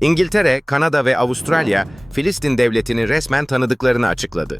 İngiltere, Kanada ve Avustralya, Filistin devletini resmen tanıdıklarını açıkladı.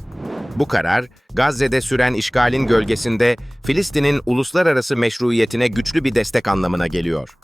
Bu karar, Gazze'de süren işgalin gölgesinde Filistin'in uluslararası meşruiyetine güçlü bir destek anlamına geliyor.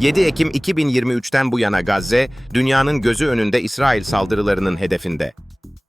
7 Ekim 2023'ten bu yana Gazze, dünyanın gözü önünde İsrail saldırılarının hedefinde.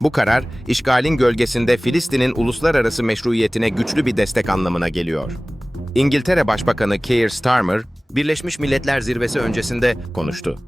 Bu karar, işgalin gölgesinde Filistin'in uluslararası meşruiyetine güçlü bir destek anlamına geliyor. İngiltere Başbakanı Keir Starmer, Birleşmiş Milletler Zirvesi öncesinde konuştu.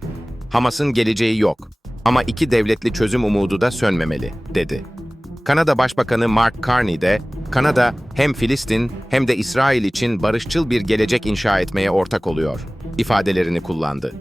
Hamas'ın geleceği yok ama iki devletli çözüm umudu da sönmemeli, dedi. Kanada Başbakanı Mark Carney de, Kanada hem Filistin hem de İsrail için barışçıl bir gelecek inşa etmeye ortak oluyor, ifadelerini kullandı.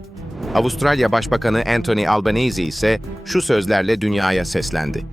Avustralya Başbakanı Anthony Albanese ise şu sözlerle dünyaya seslendi.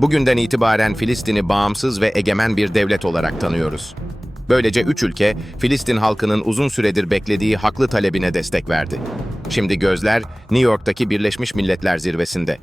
Bugünden itibaren Filistin'i bağımsız ve egemen bir devlet olarak tanıyoruz. Böylece üç ülke, Filistin halkının uzun süredir beklediği haklı talebine destek verdi. Şimdi gözler New York'taki Birleşmiş Milletler Zirvesi'nde.